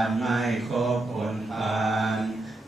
านไม่คบคนพาน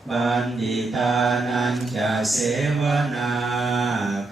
บัณฑิตานั้นจะเสวนา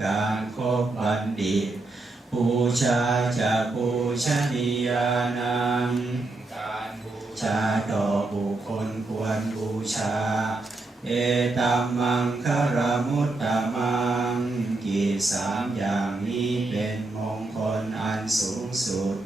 การคบบัณฑิตบูชาจะบูชนียานังการบูชาต่อบุคคลควรบูชา เอตัมมังคารมุตตะมังกีสามอย่างนี้เป็นมงคลอันสูงสุด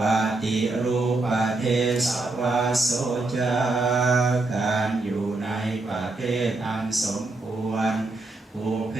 ปฏิรูปเทสวาโสจาการอยู่ในประเทศอันสมควรภูเพ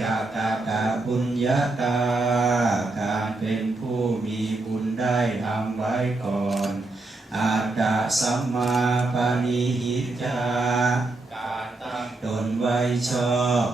จตาตาบุญญาตา การเป็นผู้มีบุญได้ทำไว้ก่อน อาตตะสัมมาปานิหิจาการตั้งตนไว้ชอบ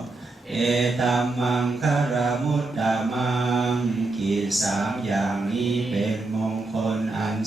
เอตัมมังคารมุตตะมังกีสามอย่าง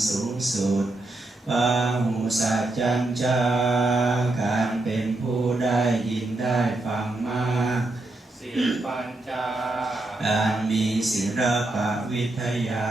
สูงสุดปาหุสัจจัญจาการเป็นผู้ได้ยินได้ฟังมากสีปัญจาการมีศิลปะวิทยา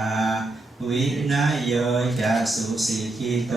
วินัยโยจะสุสิกิโต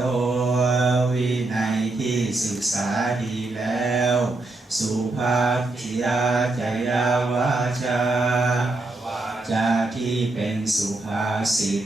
วินัยที่ศึกษาดีแล้ว สุภาษิยาจยาวาจาวาจาที่เป็นสุภาษิต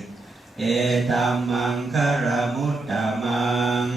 เอตัมมังคารมุตตมัง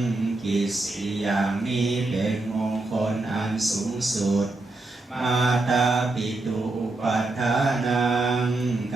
กิจสี่อย่างนี้เป็นมงคลอันสูงสุด มาตาปิตุอุปัฏฐานัง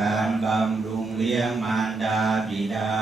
การบำรุงเลี้ยงมารดาบิดา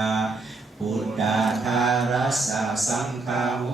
ปุตตาทารัสสะสังฆาโห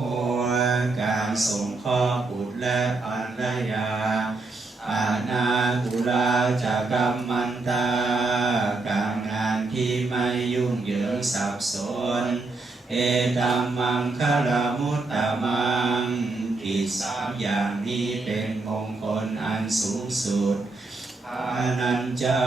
การส่งข้อบุตรและภรรยาอาณากุลาจากกรรมมันตา สับสน เอตัมมังคารมุตตะมังกิจสามอย่างนี้เป็นมงคลอันสูงสุดอานันจา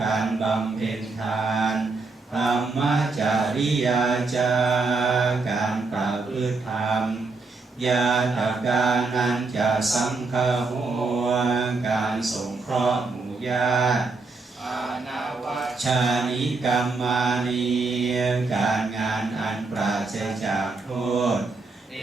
การบำเพ็ญทานธรรมจาริยาจาการประพฤติธรรมยาตกานันจะสังฆโหการสงเคราะห์หมู่ญาติ ชานิกรรมานีการงานอันปราศจากโทษ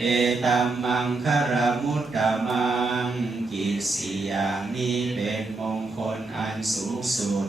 เอตัมมังคารมุตตมัง กิจสี่อย่างนี้เป็นมงคลอันสูงสุด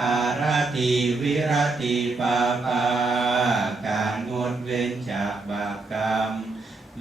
อารติวิรติปาปา การงดเว้นจากบาปกรรม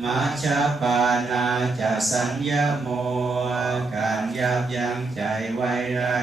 มัชฌปานาจะสัญญโม การยับยั้งใจไว้ได้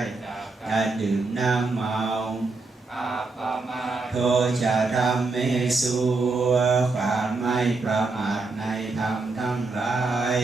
จากการดื่มน้ำเมาอาปามาโทจะทำเมสุความไม่ประมาทในธรรมทั้งหลาย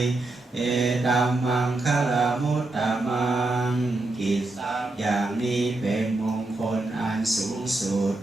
เอตัมมังคลามุตตะมังกิจสามอย่างนี้เป็นมงคลอันสูงสุด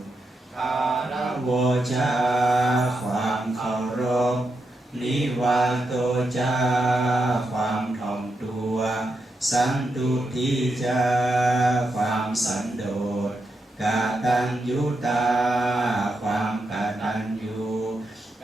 คาระโวจาความเคารพนิวาโตจาความถ่อมตัว สันตุทิจาความสันโดษกาตัญยุตา ความกาตัญญู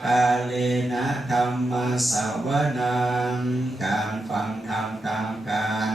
กาเลนะธรรมสาวนังการฟังธรรมตามการ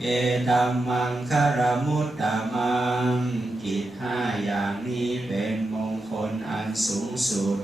เอตัมมังคารมุตตะมังกิจห้าอย่างนี้เป็นมงคลอันสูงสุด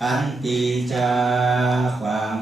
ขันติจาความ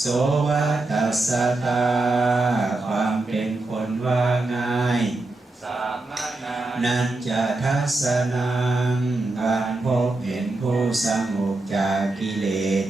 โสวัตสตา ความเป็นคนว่าง่าย สามนานันจะทัศนังการพบเห็นผู้สงบจากกิเลส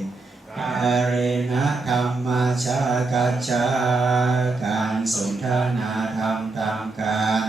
กาเรนะธรรมชากัจจาการสนทนาธรรมตามการ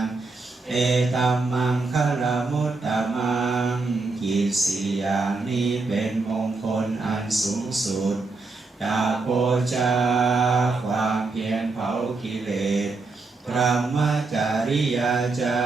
เอตัมมังคลมุตตะมังกิจสี่อย่างนี้เป็นมงคลอันสูงสุด ตาโปจาความเพียรเผากิเลสพระมจาริยาจา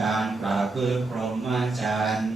การประพฤติพรหมจรรย์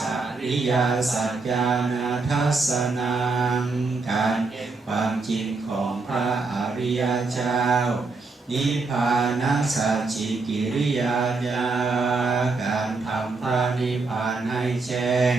จริยาสัจจานาทัศนังการเห็นความจริงของพระอริยเจ้า นิพพานัสจิกิริยาญาการทำพระนิพพานให้แจ้ง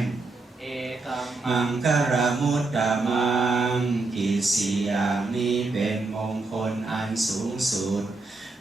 มังคารมุตตมังกิจสี่อย่างนี้เป็นมงคลอันสูงสุด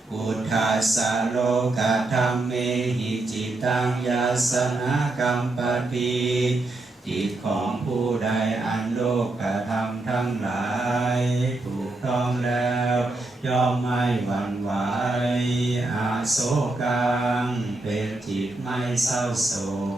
พุทธัสโลกธรรมเมหิจิตังยาสนกรรมปติจิตของผู้ใดอันโลกกระทำทั้งหลาย ถูกต้องแล้วย่อมไม่หวั่นไหวอาโศกังเป็นจิตไม่เศร้าโศก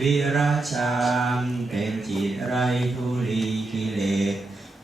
วิราชังเป็นจิตไรทุลีกิเลส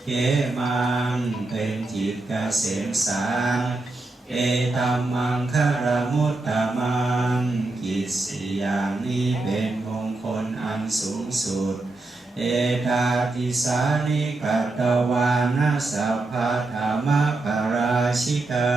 เขมังเป็นจิตเกษมสารเอตัมมังคารมุตตะมังกิจสี่อย่างนี้เป็นมงคลอันสูงสุด เอตาติสานิกัตตวานาสัพพะธรรมปราชิกา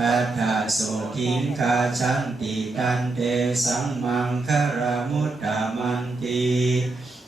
คัตถาโสทินคาชันติกันเตสังมังคารมุตตะมันติ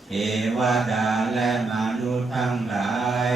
เทวดาและมนุษย์ทั้งหลาย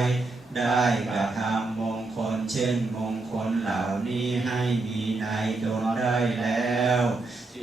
ได้กระทำมงคลเช่นมงคลเหล่านี้ให้มีในตนได้แล้ว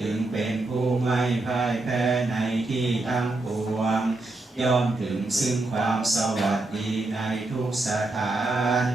จึงเป็นผู้ไม่พ่ายแพ้ในที่ทั้งปวง ย่อมถึงซึ่งความสวัสดีในทุกสถาน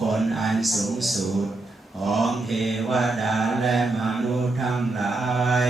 คลอันสูงสุด ของเทวดาและมนุษย์ทั้งหลาย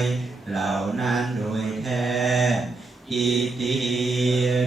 เหล่านั้นโดยแท้อิติ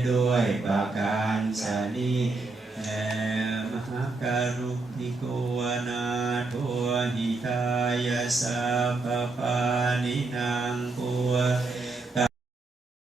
ด้วยประการชนีแห่มหากรุณิโกนาโทหิตายาสัพพปานินาง